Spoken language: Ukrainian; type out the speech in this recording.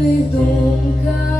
дивних думках.